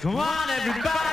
Come on, everybody.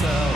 Myself